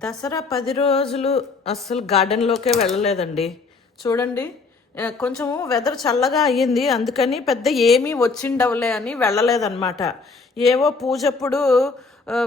దసరా పది రోజులు అస్సలు గార్డెన్లోకే వెళ్ళలేదండి. చూడండి కొంచెము వెదర్ చల్లగా అయ్యింది అందుకని పెద్ద ఏమీ వచ్చిండవలే అని వెళ్ళలేదన్నమాట. ఏవో పూజప్పుడు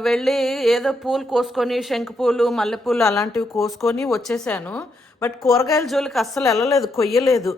వెళ్ళి ఏదో పూలు కోసుకొని శంఖపూలు పూలు మల్లెపూలు అలాంటివి కోసుకొని వచ్చేసాను. బట్ కూరగాయల జోలికి అస్సలు వెళ్ళలేదు కొయ్యలేదు.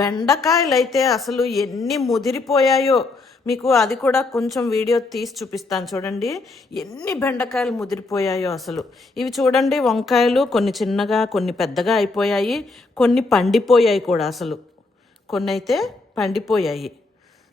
బెండకాయలు అయితే అసలు ఎన్ని ముదిరిపోయాయో మీకు అది కూడా కొంచెం వీడియో తీసి చూపిస్తాను చూడండి. ఎన్ని బెండకాయలు ముదిరిపోయాయో అసలు. ఇవి చూడండి వంకాయలు కొన్ని చిన్నగా కొన్ని పెద్దగా అయిపోయాయి కొన్ని పండిపోయాయి కూడా అసలు. కొన్ని అయితే పండిపోయాయి.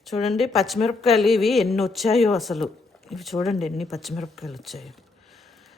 చూడండి పచ్చిమిరపకాయలు ఇవి ఎన్ని వచ్చాయో అసలు. ఇవి చూడండి ఎన్ని పచ్చిమిరపకాయలు వచ్చాయో.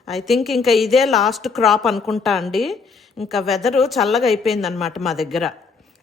ఐ థింక్ ఇంకా ఇదే లాస్ట్ క్రాప్ అనుకుంటా అండి. ఇంకా వెదరు చల్లగా అయిపోయిందనమాట మా దగ్గర.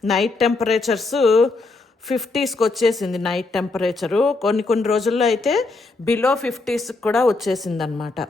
నైట్ టెంపరేచర్స్ ఫిఫ్టీస్కి వచ్చేసింది నైట్ టెంపరేచరు కొన్ని కొన్ని రోజుల్లో అయితే బిలో ఫిఫ్టీస్కి కూడా వచ్చేసింది అనమాట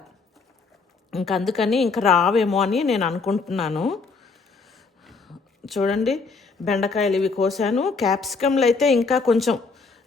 ఇంక అందుకని ఇంకా రావేమో అని నేను అనుకుంటున్నాను. చూడండి బెండకాయలు ఇవి కోసాను. క్యాప్సికమ్లు అయితే ఇంకా కొంచెం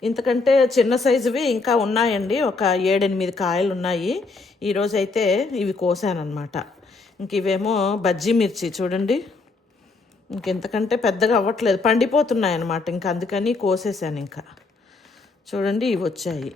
ఇంతకంటే చిన్న సైజువి ఇంకా ఉన్నాయండి. ఒక ఏడెనిమిది కాయలు ఉన్నాయి. ఈరోజైతే ఇవి కోసానమాట ఇంక ఇవేమో బజ్జీ మిర్చి చూడండి. ఇంకెంతకంటే పెద్దగా అవ్వట్లేదు. పండిపోతున్నాయి అన్నమాట ఇంకా అందుకని కోసేసాను ఇంకా. చూడండి ఇవి వచ్చాయి.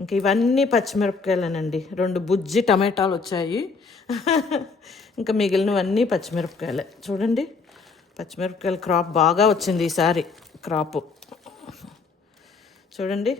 ఇంక ఇవన్నీ పచ్చిమిరపకాయలేనండి. రెండు బుజ్జి టమాటాలు వచ్చాయి. ఇంకా మిగిలినవన్నీ పచ్చిమిరపకాయలే. చూడండి పచ్చిమిరపకాయల క్రాప్ బాగా వచ్చింది ఈసారి క్రాపు. చూడండి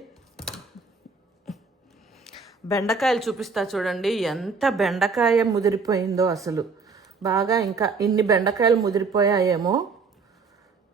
బెండకాయలు చూపిస్తా చూడండి. ఎంత బెండకాయ ముదిరిపోయిందో అసలు. బాగా ఇంకా ఇన్ని బెండకాయలు ముదిరిపోయాయేమో.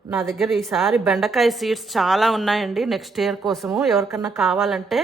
నా దగ్గర ఈసారి బెండకాయ సీడ్స్ చాలా ఉన్నాయండి నెక్స్ట్ ఇయర్ కోసము. ఎవరికన్నా కావాలంటే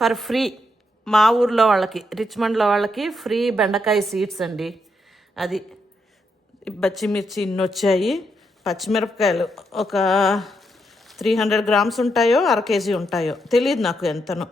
ఫర్ ఫ్రీ మా ఊర్లో వాళ్ళకి రిచ్మండ్లో వాళ్ళకి ఫ్రీ బెండకాయ సీడ్స్ అండి. అది పచ్చిమిర్చి ఇన్ని వచ్చాయి. పచ్చిమిరపకాయలు ఒక త్రీ హండ్రెడ్ గ్రామ్స్ ఉంటాయో అర కేజీ ఉంటాయో తెలియదు నాకు ఎంతనో.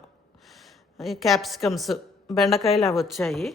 క్యాప్సికమ్స్ బెండకాయలు అవి వచ్చాయి.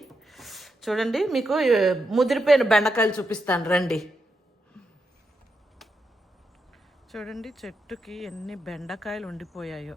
చూడండి మీకు ముదిరిపోయిన బెండకాయలు చూపిస్తాను రండి. చూడండి చెట్టుకి ఎన్ని బెండకాయలు ఉండిపోయాయో.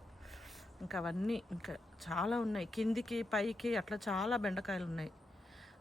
ఇంకా అవన్నీ ఇంకా చాలా ఉన్నాయి. కిందికి పైకి అట్లా చాలా బెండకాయలు ఉన్నాయి.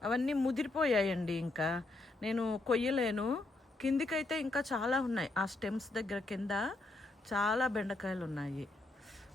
అవన్నీ ముదిరిపోయాయండి ఇంకా. నేను కొయ్యలేను. కిందికైతే ఇంకా చాలా ఉన్నాయి. ఆ స్టెమ్స్ దగ్గర కింద చాలా బెండకాయలు ఉన్నాయి.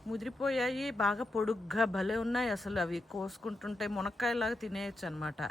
ముదిరిపోయాయి బాగా పొడుగ్గా భలే ఉన్నాయి. అసలు అవి కోసుకుంటుంటే మునక్కాయలాగా తినేయచ్చు అనమాట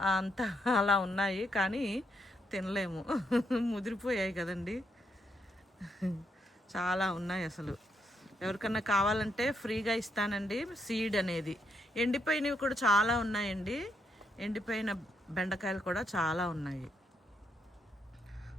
అంత అలా ఉన్నాయి కానీ తినలేము. ముదిరిపోయాయి కదండి. చాలా ఉన్నాయి అసలు. ఎవరికన్నా కావాలంటే ఫ్రీగా ఇస్తానండి. సీడ్ అనేది. ఎండిపోయినవి కూడా చాలా ఉన్నాయండి. ఎండిపోయిన బెండకాయలు కూడా చాలా ఉన్నాయి.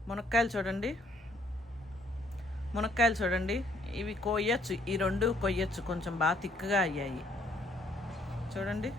మునక్కాయలు చూడండి. మునక్కాయలు చూడండి. ఇవి కోయచ్చు ఈ రెండు కొయ్యచ్చు. కొంచెం బాగా తిక్కుగా అయ్యాయి. చూడండి.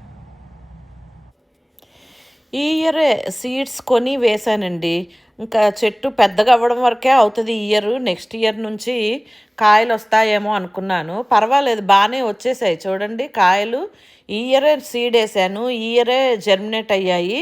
ఈ ఇయరే సీడ్స్ కొని వేశానండి. ఇంకా చెట్టు పెద్దగా అవ్వడం వరకే అవుతుంది ఈ ఇయర్. నెక్స్ట్ ఇయర్ నుంచి కాయలు వస్తాయేమో అనుకున్నాను. పర్వాలేదు బాగానే వచ్చేసాయి. చూడండి కాయలు. ఈ ఇయరే సీడ్ వేసాను ఈ ఇయరే జర్మినేట్ అయ్యాయి.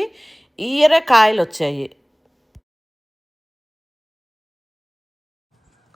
ఈ ఇయరే కాయలు వచ్చాయి.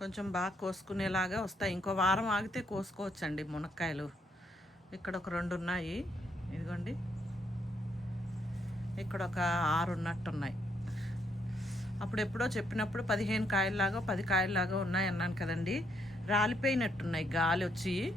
కొంచెం బాగా కోసుకునేలాగా వస్తాయి. ఇంకో వారం ఆగితే కోసుకోవచ్చండి మునక్కాయలు. ఇక్కడ ఒక రెండు ఉన్నాయి. ఇదిగోండి. ఇక్కడ ఒక ఆరు ఉన్నట్టున్నాయి. అప్పుడు ఎప్పుడో చెప్పినప్పుడు పదిహేను కాయల్లాగా పది కాయల్లాగా ఉన్నాయి అన్నాను కదండి. రాలిపోయినట్టున్నాయి గాలి వచ్చి.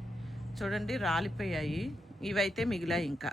చూడండి రాలిపోయాయి. ఇవైతే మిగిలాయి ఇంకా.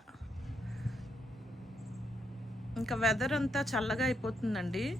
ఇంకా వెదర్ అంతా చల్లగా అయిపోతుందండి.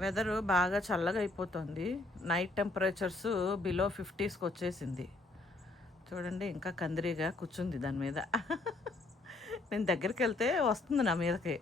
వెదరు బాగా చల్లగా అయిపోతుంది నైట్ టెంపరేచర్స్ బిలో ఫిఫ్టీస్కి వచ్చేసింది చూడండి ఇంకా కందిరీగా కూర్చుంది దాని మీద. నేను దగ్గరికి వెళ్తే వస్తుంది నా మీదకి.